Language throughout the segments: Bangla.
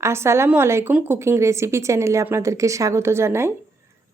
আসসালামু আলাইকুম কুকিং রেসিপি চ্যানেলে আপনাদেরকে স্বাগত জানাই।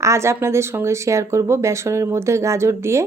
আজ আপনাদের সঙ্গে শেয়ার করব বেসনের মধ্যে গাজর দিয়ে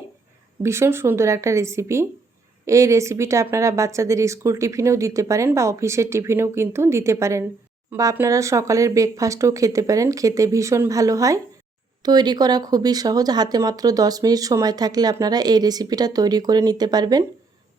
ভীষণ সুন্দর একটা রেসিপি। এই রেসিপিটা আপনারা বাচ্চাদের স্কুল টিফিনেও দিতে পারেন বা অফিসের টিফিনেও কিন্তু দিতে পারেন বা আপনারা সকালের ব্রেকফাস্টও খেতে পারেন, খেতে ভীষণ ভালো হয়। তৈরি করা খুবই সহজ, হাতে মাত্র 10 মিনিট সময় থাকলে আপনারা এই রেসিপিটা তৈরি করে নিতে পারবেন।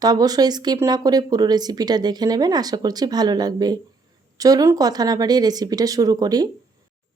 তো অবশ্যই স্কিপ না করে পুরো রেসিপিটা দেখে নেবেন, আশা করছি ভালো লাগবে। চলুন কথা না বাড়িয়ে রেসিপিটা শুরু করি।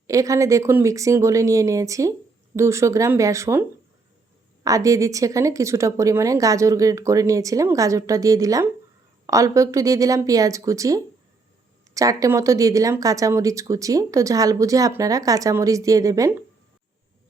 এখানে দেখুন মিক্সিং বলে নিয়ে নিয়েছি। দুশো গ্রাম বেসন। আর দিয়ে দিচ্ছি এখানে কিছুটা পরিমাণে গাজর গ্রেড করে নিয়েছিলাম। গাজরটা দিয়ে দিলাম। অল্প একটু দিয়ে দিলাম পেঁয়াজ কুচি। চারটে মতো দিয়ে দিলাম কাঁচামরিচ কুচি। তো ঝাল বুঝে আপনারা কাঁচামরিচ দিয়ে দেবেন।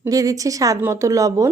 দিয়ে দিচ্ছি স্বাদ মতো লবণ।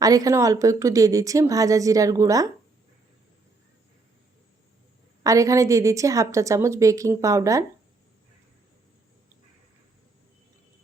আর এখানে অল্প একটু দিয়ে দিচ্ছি ভাজা জিরার গুঁড়া। আর এখানে দিয়ে দিচ্ছি হাফ চা চামচ বেকিং পাউডার।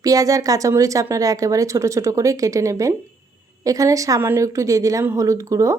পেঁয়াজ আর কাঁচামরিচ আপনারা একেবারে ছোট ছোট করে কেটে নেবেন। এখানে সামান্য একটু দিয়ে দিলাম হলুদ গুঁড়ো।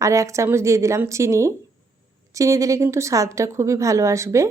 আর এক চামচ দিয়ে দিলাম চিনি। চিনি দিলে কিন্তু স্বাদটা খুবই ভালো আসবে।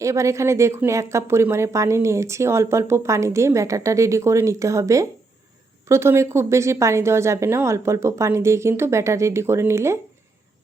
এবার এখানে দেখুন এক কাপ পরিমাণে পানি নিয়েছি। অল্প অল্প পানি দিয়ে ব্যাটারটা রেডি করে নিতে হবে। প্রথমে খুব বেশি পানি দেওয়া যাবে না। অল্প অল্প পানি দিয়ে কিন্তু ব্যাটার রেডি করে নিলে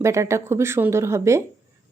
ব্যাটারটা খুবই সুন্দর হবে।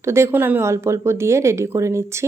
তো দেখুন, আমি অল্প অল্প দিয়ে রেডি করে নিচ্ছি।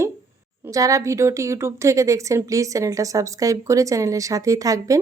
যারা ভিডিওটি ইউটিউব থেকে দেখছেন প্লিজ চ্যানেলটা সাবস্ক্রাইব করে চ্যানেলের সাথেই থাকবেন।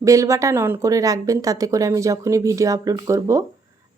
বেল বাটন অন করে রাখবেন, তাতে করে আমি যখনই ভিডিও আপলোড করব,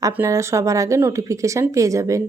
আপনারা সবার আগে নোটিফিকেশান পেয়ে যাবেন।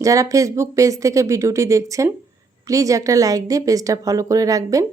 যারা ফেসবুক পেজ থেকে ভিডিওটি দেখছেন প্লিজ একটা লাইক দিয়ে পেজটা ফলো করে রাখবেন।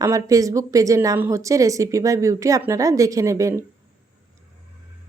আমার ফেসবুক পেজের নাম হচ্ছে রেসিপি বাই বিউটি আপনারা দেখে নেবেন।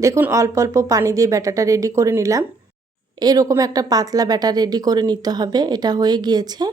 দেখুন, অল্প অল্প পানি দিয়ে ব্যাটাটা রেডি করে নিলাম। এরকম একটা পাতলা ব্যাটার রেডি করে নিতে হবে। এটা হয়ে গিয়েছে।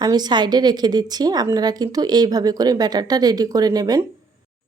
আমি সাইডে রেখে দিচ্ছি। আপনারা কিন্তু এইভাবে করে ব্যাটারটা রেডি করে নেবেন।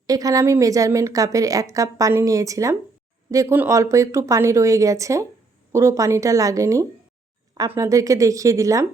এখানে আমি মেজারমেন্ট কাপের এক কাপ পানি নিয়েছিলাম। দেখুন, অল্প একটু পানি রয়ে গেছে। পুরো পানিটা লাগেনি। আপনাদেরকে দেখিয়ে দিলাম।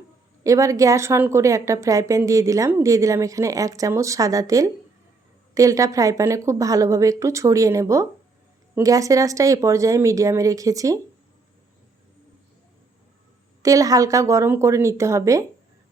এবার গ্যাস অন করে একটা ফ্রাই প্যান দিয়ে দিলাম। দিয়ে দিলাম এখানে এক চামচ সাদা তেল। তেলটা ফ্রাই প্যানে খুব ভালোভাবে একটু ছড়িয়ে নেব। গ্যাসের আঁচটা এই পর্যায়ে মিডিয়ামে রেখেছি। তেল হালকা গরম করে নিতে হবে।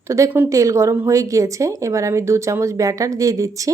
তো দেখুন, তেল গরম হয়ে গিয়েছে। এবার আমি দু চামচ ব্যাটার দিয়ে দিচ্ছি।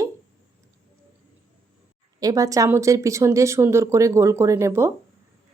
এবার চামচের পিছন দিয়ে সুন্দর করে গোল করে নেব।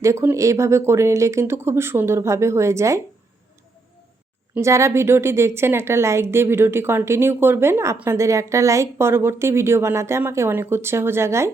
দেখুন, এইভাবে করে নিলে কিন্তু খুবই সুন্দরভাবে হয়ে যায়। যারা ভিডিওটি দেখছেন, একটা লাইক দিয়ে ভিডিওটি কন্টিনিউ করবেন। আপনাদের একটা লাইক পরবর্তী ভিডিও বানাতে আমাকে অনেক উৎসাহ জাগায়।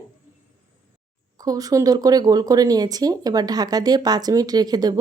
খুব সুন্দর করে গোল করে নিয়েছি। এবার ঢাকা দিয়ে পাঁচ মিনিট রেখে দেব।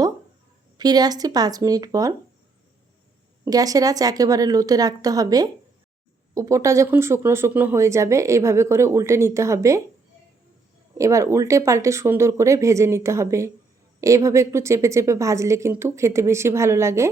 ফিরে আসছি পাঁচ মিনিট পর। গ্যাসের আঁচ একেবারে লোতে রাখতে হবে। উপরটা যখন শুকনো শুকনো হয়ে যাবে, এইভাবে করে উল্টে নিতে হবে। এবার উল্টে পাল্টে সুন্দর করে ভেজে নিতে হবে। এইভাবে একটু চেপে চেপে ভাজলে কিন্তু খেতে বেশি ভালো লাগে।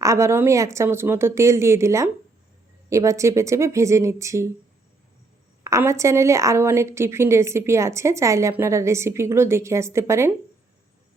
আবারও আমি এক চামচ মতো তেল দিয়ে দিলাম। এবার চেপে চেপে ভেজে নিচ্ছি। আমার চ্যানেলে আরও অনেক টিফিন রেসিপি আছে, চাইলে আপনারা রেসিপিগুলো দেখে আসতে পারেন।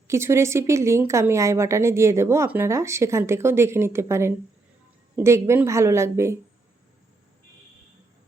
কিছু রেসিপির লিঙ্ক আমি আই বাটনে দিয়ে দেব, আপনারা সেখান থেকেও দেখে নিতে পারেন। দেখবেন ভালো লাগবে।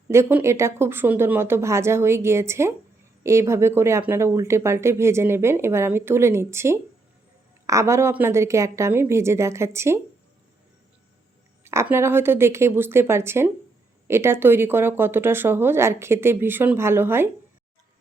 দেখুন, এটা খুব সুন্দর মতো ভাজা হয়ে গিয়েছে। এইভাবে করে আপনারা উল্টে পাল্টে ভেজে নেবেন। এবার আমি তুলে নিচ্ছি। আবারও আপনাদেরকে একটা আমি ভেজে দেখাচ্ছি। আপনারা হয়তো দেখেই বুঝতে পারছেন, এটা তৈরি করা কতটা সহজ আর খেতে ভীষণ ভালো হয়।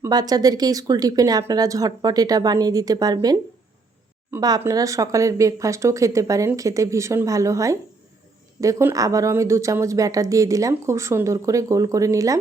বাচ্চাদেরকে স্কুল টিফিনে আপনারা ঝটপট এটা বানিয়ে দিতে পারবেন। বা আপনারা সকালের ব্রেকফাস্টও খেতে পারেন, খেতে ভীষণ ভালো হয়। দেখুন, আবারও আমি দু চামচ ব্যাটার দিয়ে দিলাম, খুব সুন্দর করে গোল করে নিলাম।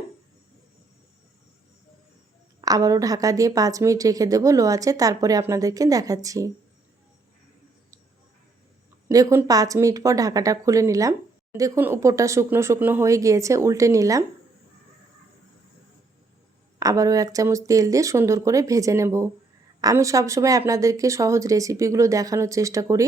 আবারও ঢাকা দিয়ে পাঁচ মিনিট রেখে দেবো লো আছে তারপরে আপনাদেরকে দেখাচ্ছি। দেখুন, পাঁচ মিনিট পর ঢাকাটা খুলে নিলাম। দেখুন, উপরটা শুকনো শুকনো হয়ে গিয়েছে, উল্টে নিলাম। আবারও এক চামচ তেল দিয়ে সুন্দর করে ভেজে নেব। আমি সবসময় আপনাদেরকে সহজ রেসিপিগুলো দেখানোর চেষ্টা করি।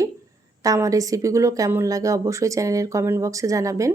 তা আমার রেসিপিগুলো কেমন লাগে অবশ্যই চ্যানেলের কমেন্ট বক্সে জানাবেন।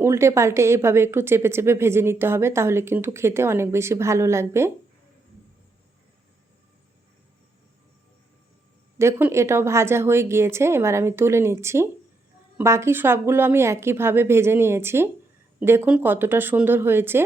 উল্টে পাল্টে এইভাবে একটু চেপে চেপে ভেজে নিতে হবে, তাহলে কিন্তু খেতে অনেক বেশি ভালো লাগবে। দেখুন, এটাও ভাজা হয়ে গিয়েছে, এবার আমি তুলে নিচ্ছি। বাকি সবগুলো আমি একইভাবে ভেজে নিয়েছি। দেখুন কতটা সুন্দর হয়েছে।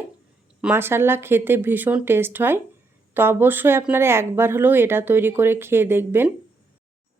মাসাল্লা খেতে ভীষণ টেস্ট হয়। তো অবশ্যই আপনারা একবার হলেও এটা তৈরি করে খেয়ে দেখবেন।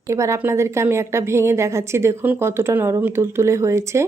এবার আপনাদেরকে আমি একটা ভেঙে দেখাচ্ছি, দেখুন কতটা নরম তুলতুলে হয়েছে।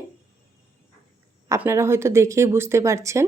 আপনারা হয়তো দেখেই বুঝতে পারছেন,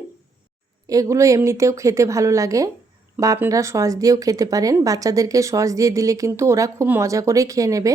এগুলো এমনিতেও খেতে ভালো লাগে বা আপনারা সস দিয়েও খেতে পারেন। বাচ্চাদেরকে সস দিয়ে দিলে কিন্তু ওরা খুব মজা করে খেয়ে নেবে।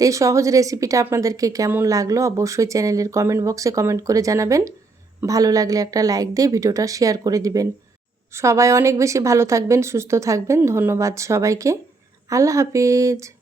তো এই সহজ রেসিপিটা আপনাদেরকে কেমন লাগল অবশ্যই চ্যানেলের কমেন্ট বক্সে কমেন্ট করে জানাবেন। ভালো লাগলে একটা লাইক দিয়ে ভিডিওটা শেয়ার করে দিবেন। সবাই অনেক বেশি ভালো থাকবেন সুস্থ থাকবেন। ধন্যবাদ সবাইকে। আল্লাহ হাফিজ।